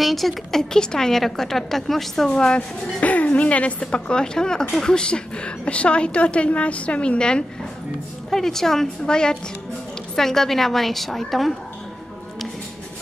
Én csak kis tányérokat adtak most, szóval minden összepakoltam, a hús, a sajtot egymásra, minden. Paradicsom, vajat, aztán Gabinában és sajtom.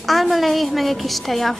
Almalé, meg egy kis teja.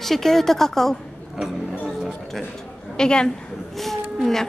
Sikerült a kakaó? Igen. Na.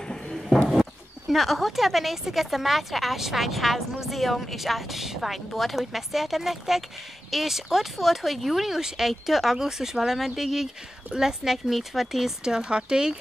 Na, a hotelben néztük ezt a Mátra Ásványház Múzeum és Ásványbolt, amit meséltem nektek, és ott volt, hogy június 1-től augusztus valameddigig lesznek nyitva 10-től 6-ig,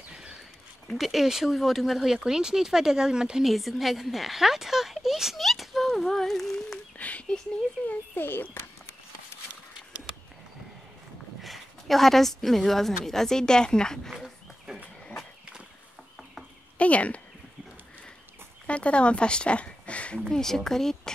de, és úgy voltunk vele, hogy akkor nincs nyitva, de Gali mondta, hogy nézzük meg. Ne, hát ha is nyitva van. És nézd, milyen szép. Jó, hát az mű, az nem igazi, de na. Igen. Hát oda van festve. És akkor itt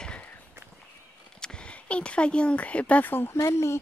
itt vagyunk, be fogunk menni,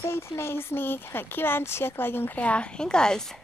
szétnézni, meg kíváncsiak vagyunk rá, igaz?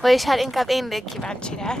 Vagyis hát inkább én még kíváncsi rá.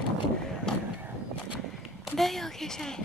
De jó kisely.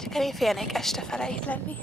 Csak én félnék este fele itt lenni.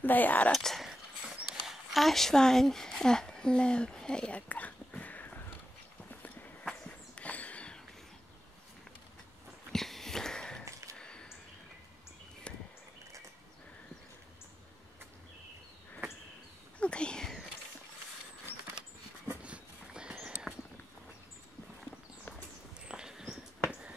Bejárat. Ásvány, eh, levhelyek. Okay.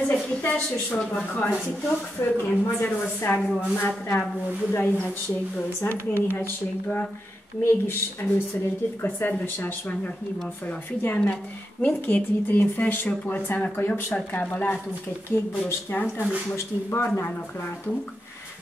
Ezek itt elsősorban kalcitok, főként Magyarországról, Mátrából, Budai hegységből, Zempléni hegységből, mégis először egy ritka szerves ásványra hívom fel a figyelmet. Mindkét vitrín felső polcának a jobb sarkában látunk egy kék borostyánt, amit most így barnának látunk,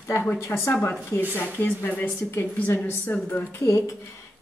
de hogyha szabad kézzel kézbe vesszük egy bizonyos szögből kék,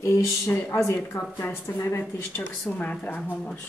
és azért kapta ezt a nevet, és csak szumátrán homos.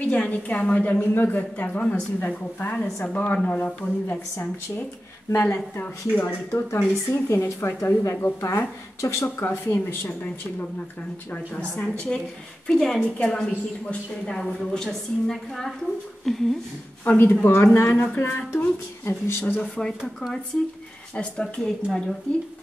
Figyelni kell majd, ami mögötte van, az üvegopál, ez a barna alapon üvegszemcsék, mellette a hialitot, ami szintén egyfajta üvegopál, csak sokkal fémesebben csillognak rajta a szemcsék. Figyelni kell, amit itt most például rózsaszínnek látunk, uh-huh. amit barnának látunk, ez is az a fajta kalcik, ezt a két nagyot itt,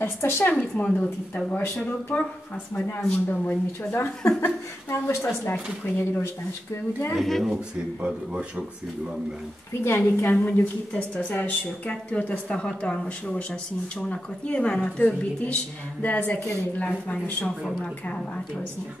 ezt a semmit mondót itt a bal sarokba, azt majd elmondom, hogy micsoda. Már most azt látjuk, hogy egy rozsdás kő, ugye? Igen, oxid, vasoxid van benne. Figyelni kell mondjuk itt ezt az első kettőt, ezt a hatalmas rózsaszín csónakot. Nyilván a többit is, de ezek elég látványosan fognak elváltozni.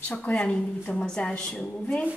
És akkor elindítom az első UV-t.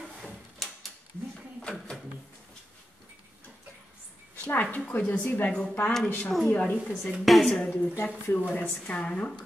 És látjuk, hogy az üvegopál és a hialit, ezek bezöldültek, fluoreszkálnak.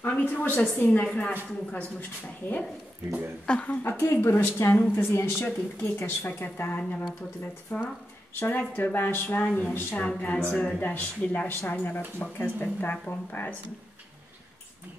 Amit rózsaszínnek láttunk, az most fehér. Igen. A kékborostyánunk az ilyen sötét kékes-fekete árnyalatot vett fel, és a legtöbb ásvány ilyen sárgás, zöldes, lilás árnyalatba kezdett elpompázni.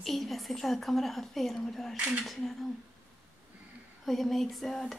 Így veszik fel a kamera, ha fél oldalra sem csinálom. Hogy a még zöld.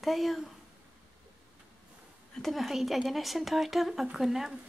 De jó. Hát mert ha így egyenesen tartom, akkor nem.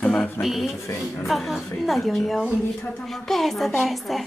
Nem már neked így- is a fény. Aha, a fény nagyon jó. Indíthatom a Persze, persze.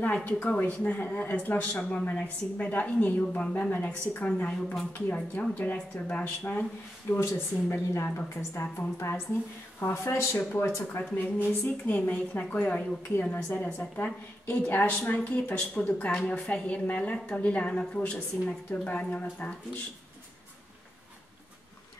Látjuk, ahogy ez lassabban melegszik be, de minél jobban bemelegszik, annál jobban kiadja, hogy a legtöbb ásvány rózsaszínbe lilába kezd elpompázni. Ha a felső polcokat megnézik, némelyiknek olyan jó kijön az erezete, egy ásvány képes produkálni a fehér mellett a lilának rózsaszínnek több árnyalatát is.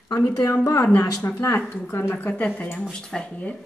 Amit olyan barnásnak láttunk, annak a teteje most fehér.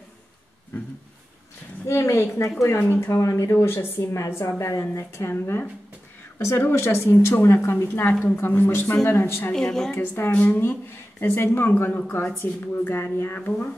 Némelyiknek olyan, mintha valami rózsaszín mázal be lenne kenve. Az a rózsaszín csónak, amit látunk, ami most már narancssárgába kezd elmenni, ez egy manganokalcit Bulgáriából,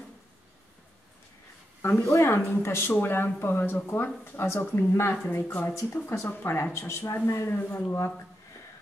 ami olyan, mint a sólámpa azok ott, azok, mint mátrai kalcitok, azok parácsos vármellővalóak,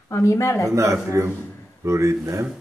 ami A mellett... nátrium klorid nem?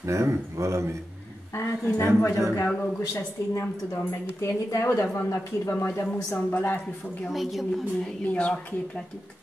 Nem? Valami? Hát én nem, Nem, vagyok nem. geológus, ezt így nem tudom megítélni, de oda vannak írva, majd a múzeumban látni fogja, Még hogy mi, mi, mi a képletük.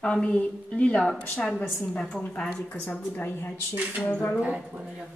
Ami lila, sárga színben pompázik, az a budai hegységből való.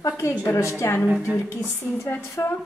A kék borostyánú türkis szint vett fel,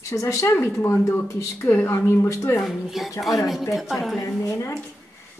és ez a semmit mondó kis kő, ami most olyan, mint Ja, hogyha tényleg, mint aranypettyek arany. lennének,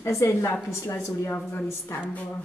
ez egy lápis lazuli Afganisztánból.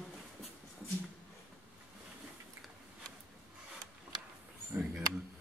Igen.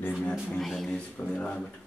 De miért minden nézik a világot?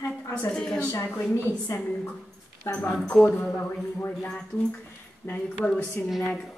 Hát az az igazság, hogy mi szemünkben van kódolva, hogy mi hogy látunk, de ők valószínűleg,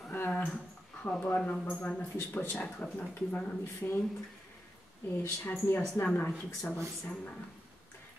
ha a barlangban vannak is, bocsáthatnak ki valami fényt, és hát mi azt nem látjuk szabad szemmel.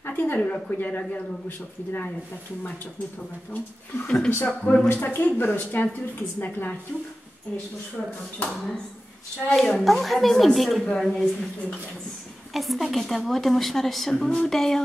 Hát én örülök, hogy erre a geológusok így rájöttek, én már csak mutogatom. és akkor most a két borostyán türkiznek látjuk, és most felkapcsolom ezt, és eljönnek Ó, hát még mindig. nézni kékhez. Ez fekete volt, de most már a. Ú, de jó.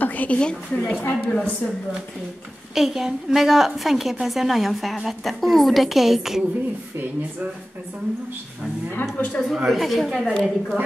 Oké, okay, igen. Főleg ebből a szögből kék. Igen, meg a fényképező nagyon felvette. Ú, de kék. Ez UV-fény, ez a, ez a mostani. Hát most az Hát- úgy keveredik a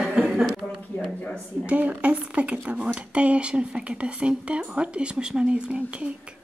kiadja a színet. De jó, ez fekete volt, teljesen fekete szinte ott, és most már nézd milyen kék.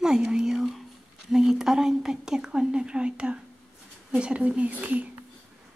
Nagyon jó. Meg itt aranypettyek vannak rajta. Vagy hát úgy néz ki.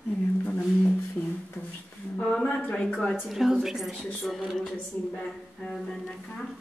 Igen, valami fintos. A mátrai Rózsaszín. elsősorban rózsaszínbe eh, mennek át.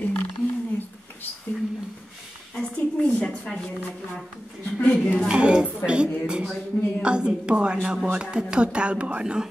Igen, érdekes tényleg. Ezt itt mindet fehérnek láttuk. És Igen, Ez fehér hogy milyen Az barna volt, de árnyalat. totál barna.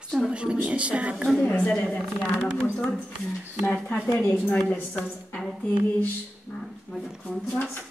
Aztán most meg ilyen sárga. Az eredeti állapotot, mert hát elég nagy lesz az eltérés, már, vagy a kontraszt,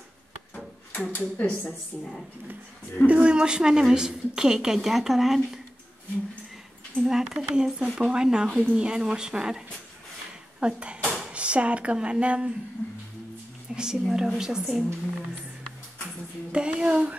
mert az összes szín eltűnt. Új, most már nem is kék egyáltalán. Még látod, hogy ez a barna, hogy milyen most már. Ott sárga már nem. Meg sima rózsaszín. De jó.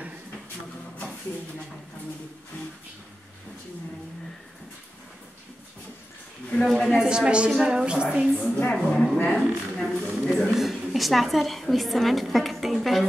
Különben Ez is sima rózsaszín. Nem, nem. Ez? És látod, visszament feketébe.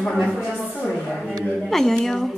Nagyon jó.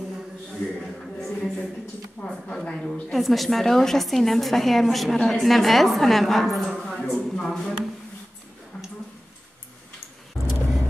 Ez. Ez most már rózsaszín, nem fehér, most már a, nem ez, hanem az.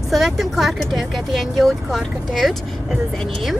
Szóval vettem karkötőket, ilyen gyógykarkötőt, ez az enyém.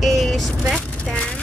És vettem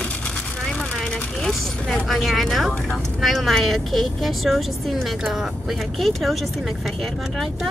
nagymamának is, meg anyának. Nagymamája a kékes rózsaszín, meg a, vagy hát kék rózsaszín, meg fehér van rajta.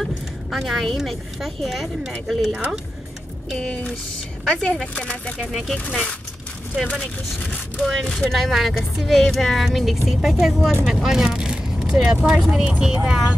Anyái meg fehér, meg lila. És azért vettem ezeket nekik, mert tudod, van egy kis gond nagymamának a szívével, mindig szívbeteg volt, meg anya tudod, a pajzsmirigyével,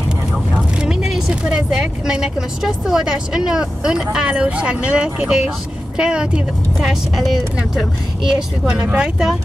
minden, és akkor ezek, meg nekem a stresszoldás, ön, önállóság, növelkedés, kreativitás elő, nem tudom, ilyesmik vannak rajta.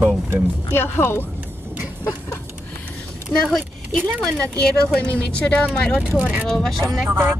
Ja, ho. Na, hogy itt le vannak írva, hogy mi micsoda, majd otthon elolvasom nektek,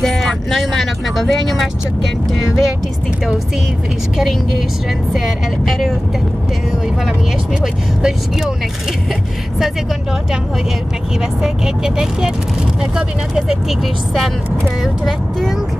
de nagymának meg a vérnyomás csökkentő, vértisztító, szív és keringés rendszer, erőltető, vagy valami ilyesmi, hogy, hogy jó neki. szóval azért gondoltam, hogy őt neki veszek egyet-egyet, meg Gabinak ez egy tigris szemkőt vettünk,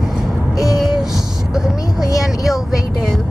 és mi, hogy ilyen jó védő.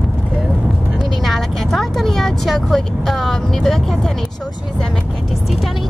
Mindig nála kell tartania, csak hogy uh, miből kell tenni, sós vízzel meg kell tisztítani,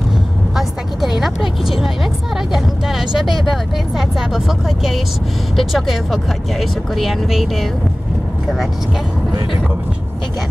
aztán kitenni napra egy kicsit, hogy megszáradjon, utána a zsebébe vagy pénztárcába foghatja is, de csak ő foghatja, és akkor ilyen védő kövecske. Védőkavics. Igen.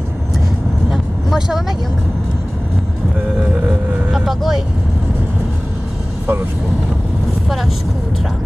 Na, most hova megyünk? A Bagoly? Falos kútra. Faras kútra.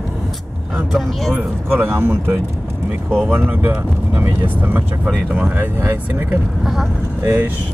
Nem tudom, Mi ez? a kollégám mondta, hogy mik hol vannak, de nem jegyeztem meg, csak felírtam a hely, helyszíneket, Aha. és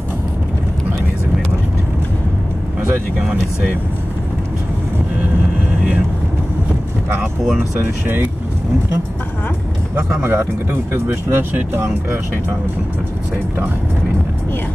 megnézzük mi van itt. Az egyiken van egy szép ö, ilyen kápolna-szerűség, mondta. Aha. De akár megálltunk a út közben, és lesétálunk, elsétálgatunk, tehát egy szép táj, minden. Ja.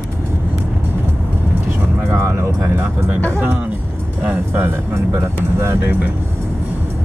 Itt is van megálló hely, látod, meg lehet állni. El, fel lehet menni, be lehet menni az erdőbe.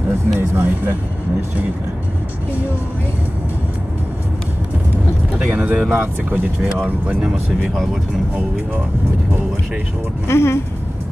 Ez nézd már itt le, nézd csak itt le. Júj. Hát igen, azért látszik, hogy itt vihar, vagy nem az, hogy vihar volt, hanem hóvihar, vagy hóesés volt, mert Uh-huh.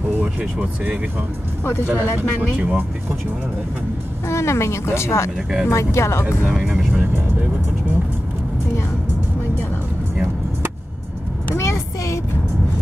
hóesés volt, szélvihar. Ott is le lehet menni. Kocsival. Itt kocsival le lehet menni. Á, Nem menjünk kocsival, nem majd gyalog. Ezzel még nem is megyek erdőbe kocsival. Ja, majd gyalog. Ja. De milyen szép!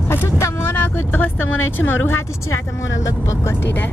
Ha tudtam volna, akkor hoztam volna egy csomó ruhát, és csináltam volna lookbookot ide.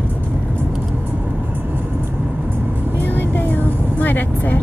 Jaj, de jó. Majd egyszer.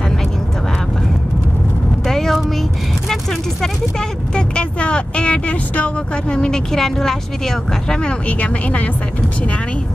Nem megyünk tovább. De jó, mi... Nem tudom, ti szeretitek ez a erdős dolgokat, meg minden kirándulás videókat? Remélem igen, mert én nagyon szeretem csinálni.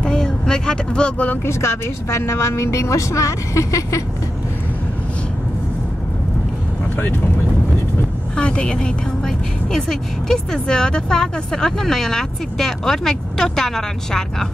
De jó. Meg hát vlogolunk is, Gabi is benne van mindig most már. Hát ha itthon vagyunk, vagy itt vagy. Hát igen, itthon vagy. Nézd, hogy tiszta zöld a fák, aztán ott nem nagyon látszik, de ott meg totál narancssárga.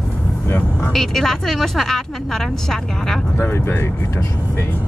Ja. Itt, látod, hogy most már átment narancssárgára. hát de hogy beüt a fény.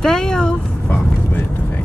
De jó. Ez bejött a fény.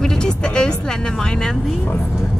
Mint tiszta Falemelő. ősz lenne majdnem. mi? Falemelő.